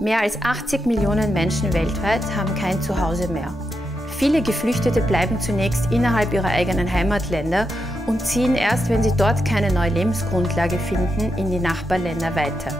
Mehr als 80 Millionen Menschen weltweit haben kein Zuhause mehr. Viele Geflüchtete bleiben zunächst innerhalb ihrer eigenen Heimatländer und ziehen erst, wenn sie dort keine neue Lebensgrundlage finden, in die Nachbarländer weiter.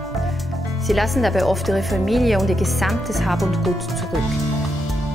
Sie lassen dabei oft ihre Familie und ihr gesamtes Hab und Gut zurück.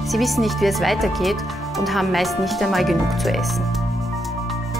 Sie wissen nicht, wie es weitergeht und haben meist nicht einmal genug zu essen.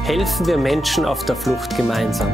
Helfen wir Menschen auf der Flucht gemeinsam.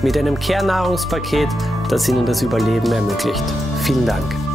Mit einem Care-Nahrungspaket, das ihnen das Überleben ermöglicht. Vielen Dank.